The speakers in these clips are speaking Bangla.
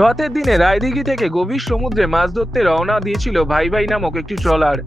রথের দিনে রায়দিঘি থেকে গভীর সমুদ্রে মাছ ধরতে রওনা দিয়েছিল ভাই ভাই নামক একটি ট্রলার।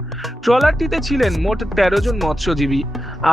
ট্রলারটিতে ছিলেন মোট তেরো জন মৎস্যজীবী।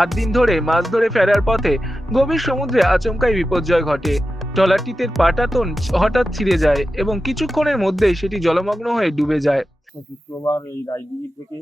আট দিন ধরে মাছ ধরে ফেরার পথে গভীর সমুদ্রে আচমকাই বিপর্যয় ঘটে। ট্রলারটিতে পাটাতন হঠাৎ ছিঁড়ে যায় এবং কিছুক্ষণের মধ্যেই সেটি জলমগ্ন হয়ে ডুবে যায়। শুক্রবার এই রায়দিঘি থেকে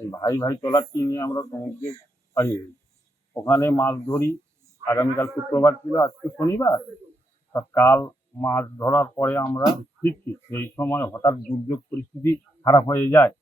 ভাই ভাই ট্রলারটি নিয়ে আমরা সমুদ্রে পাড়িয়ে ওখানে মাছ ধরি। আগামীকাল শুক্রবার ছিল, আজকে শনিবার। কাল মাছ ধরার পরে আমরা ফিরছি। সেই সময় হঠাৎ দুর্যোগ পরিস্থিতি খারাপ হয়ে যায়।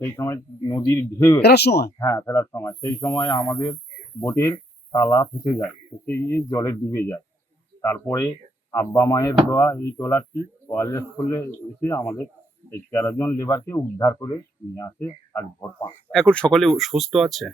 সেই সময় নদীর ঢেউ ফেরার সময়? হ্যাঁ ফেরার সময়। সেই সময় আমাদের বোটের তালা ফেসে যায় ফেসে গিয়ে জলে ডুবে যায়। তারপরে আব্বা মায়ের দেওয়া এই ট্রলারটি ওয়ারলেস করলে এসে আমাদের এই তেরো জন লেবারকে উদ্ধার করে নিয়ে আসে আজ ভোর পাঁচ এখন সকলে সুস্থ আছে?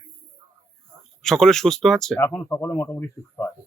সকলে সুস্থ আছে? এখন সকলে মোটামুটি সুস্থ আছে।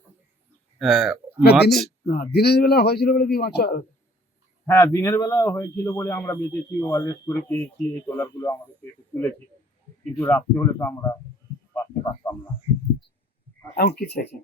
মাছ দিনের বেলা হয়েছিল বলে কি মাছ হ্যাঁ দিনের বেলা হয়েছিল বলে আমরা বেঁচেছি ওয়ারলেস করে পেয়েছি এই ট্রলারগুলো আমাদের পেটে তুলেছি। কিন্তু রাত্রে হলে তো আমরা বাঁচতে পারতাম না। এখন কি চাইছেন?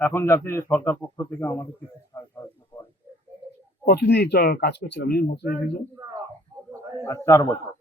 এখন যাতে সরকার পক্ষ থেকে আমাদের কিছু সাহায্য করে। কতদিন কাজ করছিলাম আর চার বছর।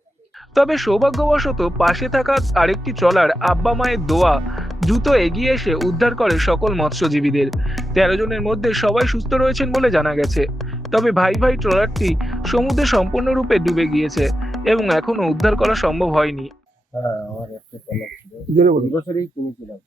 তবে সৌভাগ্যবশত পাশে থাকা আরেকটি ট্রলার আব্বা মায়ের দোয়া দ্রুত এগিয়ে এসে উদ্ধার করে সকল মৎস্যজীবীদের। তেরো জনের মধ্যে সবাই সুস্থ রয়েছেন বলে জানা গেছে। তবে ভাই ভাই ট্রলারটি সমুদ্রে সম্পূর্ণরূপে ডুবে গিয়েছে এবং এখনও উদ্ধার করা সম্ভব হয়নি। হ্যাঁ আমার একটা ট্রলার ছিল। দুই বছরেই কিনেছিলাম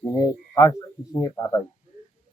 কিনে ফার্স্ট ফিশিং পাঠাই।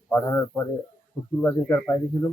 পাঠানোর পরে শুক্রবার দিনকার পাই দিয়েছিলাম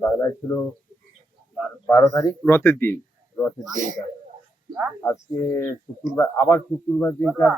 বাংলায় ছিল বারো- বারো তারিখ। রথের দিন। রথের দিনকার আজকে শুক্রবার আবার শুক্রবার দিনকার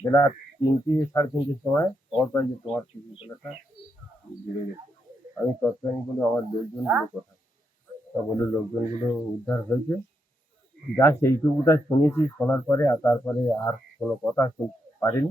বেলা তিনটে সাড়ে তিনটের সময় খবর পাই যে তোমার ট্রলারটা ডুবে গেছে। আমি তৎকালীন বলি আমার লোকজনগুলো কথা তা বলল লোকজনগুলো উদ্ধার হয়েছে। যা সেইটুকুটা শুনেছি শোনার পরে আর তারপরে আর কোনো কথা শুনতে পারিনি।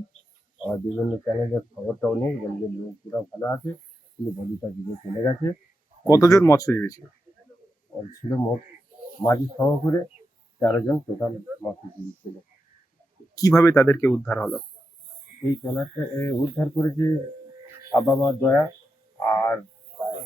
আমার বিভিন্ন চ্যানেলের খবরটাও নেই। বলি যে লোকগুলো ভালো আছে কিন্তু বডিটা ডুবে চলে গেছে। কতজন মৎস্যজীবী ছিল? ছিল মোট মাঝি সহ করে তেরো জন টোটাল মৎস্যজীবী ছিল। কীভাবে তাদেরকে উদ্ধার হলো? এই ট্রলারটা উদ্ধার করেছে আব্বা মা দয়া আর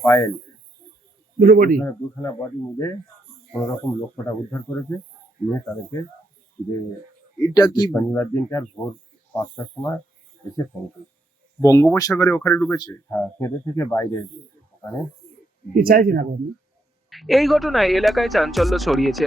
পায়েল। দুটো বডি দুখানা- বডি মিলে কোনো রকম লক্ষ্যটা উদ্ধার করেছে। নিয়ে তাদেরকে যে এটা কি শনিবার দিনকার ভোর পাঁচটার সময় এসে পৌঁছে বঙ্গোপসাগরে ওখানে ডুবেছে? হ্যাঁ কেঁদে থেকে বাইরে ওখানে কি চাইছেন এখন? এই ঘটনায় এলাকায় চাঞ্চল্য ছড়িয়েছে।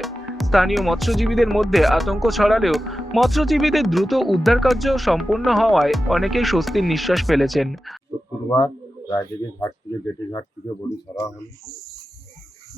স্থানীয় মৎস্যজীবীদের মধ্যে আতঙ্ক ছড়ালেও মৎস্যজীবীদের দ্রুত উদ্ধার কার্য সম্পূর্ণ হওয়ায় অনেকেই স্বস্তির নিঃশ্বাস ফেলেছেন। শুক্রবার রায়দিঘি ঘাট থেকে জেটি ঘাট থেকে বড়ি ছাড়া হলো।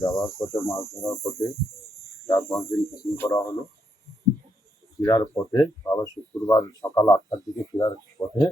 যাওয়ার পথে মাছ ধরার পথে চার পাঁচ দিন ফিশিং করা হলো। ফেরার পথে আবার শুক্রবার সকাল আটটার দিকে ফেরার পথে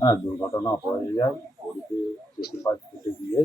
হ্যাঁ দুর্ঘটনা হয়ে যায়। বড়িতে জেটি পাঁচ ফুটে গিয়ে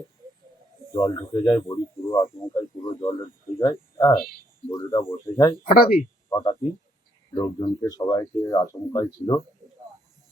জল ঢুকে যায় বড়ি পুরো আচমকায় পুরো জলে ঢুকে যায় হ্যাঁ বড়িটা বসে যায়। হঠাৎই? হঠাৎই লোকজনকে সবাইকে আশঙ্কায় ছিল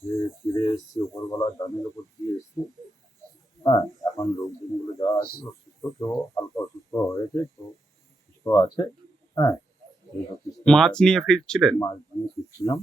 যে ফিরে এসছে উপরবেলার ডানের উপর দিয়ে এসছে। হ্যাঁ এখন লোকজনগুলো যা আছে অসুস্থ কেউ হালকা অসুস্থ হয়েছে কেউ সুস্থ আছে হ্যাঁ। মাছ নিয়ে ফিরছিলেন? মাছ নিয়ে ফিরছিলাম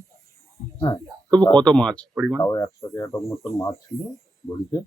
হ্যাঁ। তবু কত মাছ পরিমাণ? তাও একশো টাকার মতন মাছ ছিল বড়িতে।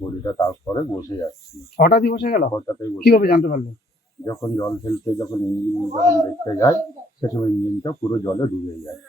বড়িটা তারপরে বসে যাচ্ছে। হঠাৎই বসে গেল? হঠাৎই বসে কীভাবে জানতে পারলেন যখন জল ফেলতে যখন ইঞ্জিন যখন দেখতে যায় সে সময় ইঞ্জিনটা পুরো জলে ডুবে যায়।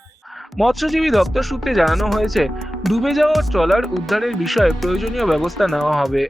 মৎস্যজীবী দপ্তর সূত্রে জানানো হয়েছে ডুবে যাওয়া ট্রলার উদ্ধারের বিষয়ে প্রয়োজনীয় ব্যবস্থা নেওয়া হবে।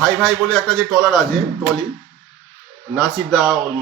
ভাই ভাই বলে একটা যে ট্রলার আছে ট্রলি নাসির দা ওর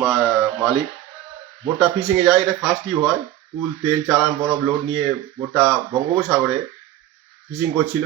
মালিক বোটটা ফিশিং এ যায় এটা ফার্স্ট টিপ হয়। কুল তেল চালান বরফ লোড নিয়ে বোটটা বঙ্গোপসাগরে ফিশিং করছিল।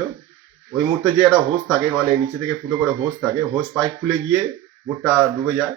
ওই মুহূর্তে যে একটা হোস থাকে মানে নিচে থেকে ফুটো করে হোস থাকে হোস পাইপ খুলে গিয়ে বোটটা ডুবে যায়।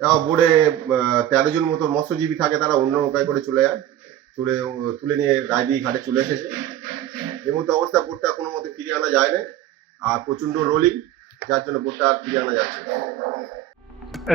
এবার বোর্ডে তেরো জন মতো মৎস্যজীবী থাকে তারা অন্য নৌকায় করে চলে যায়। চলে তুলে নিয়ে রায়দি ঘাটে চলে এসেছে। এই মুহূর্তে অবস্থা বোটটা কোনো মতে ফিরিয়ে আনা যায় না আর প্রচণ্ড রোলিং যার জন্য বোটটা আর ফিরিয়ে আনা যাচ্ছে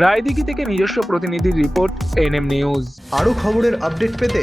রায়দিঘি থেকে নিজস্ব প্রতিনিধির রিপোর্ট এনএম নিউজ। আরও খবরের আপডেট পেতে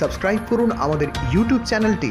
সাবস্ক্রাইব করুন আমাদের ইউটিউব চ্যানেলটি।